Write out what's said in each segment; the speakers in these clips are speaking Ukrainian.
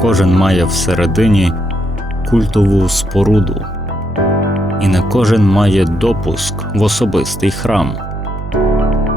Кожен має всередині культову споруду, і не кожен має допуск в особистий храм.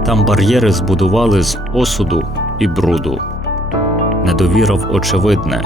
Там бар'єри збудували з осуду і бруду, недовіра в очевидне,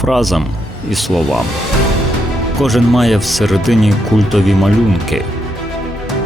фразам і словам. Кожен має всередині культові малюнки,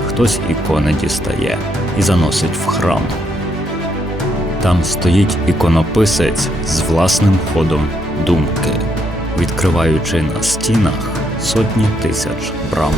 хтось ікони дістає і заносить в храм. Там стоїть іконописець з власним ходом думки, відкриваючи на стінах сотні тисяч брам.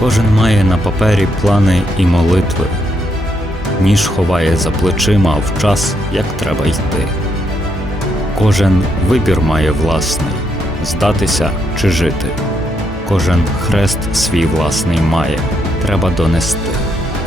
Кожен має на папері плани і молитви, ніж ховає за плечима в час, як треба йти. Кожен вибір має власний здатися чи жити. Кожен хрест свій власний має, треба донести.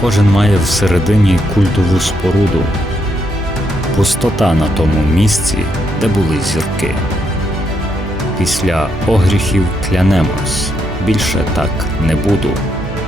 Кожен має всередині культову споруду, пустота на тому місці, де були зірки. Після огріхів клянемось, більше так не буду,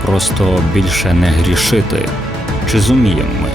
просто більше не грішити. Чи зуміємо ми?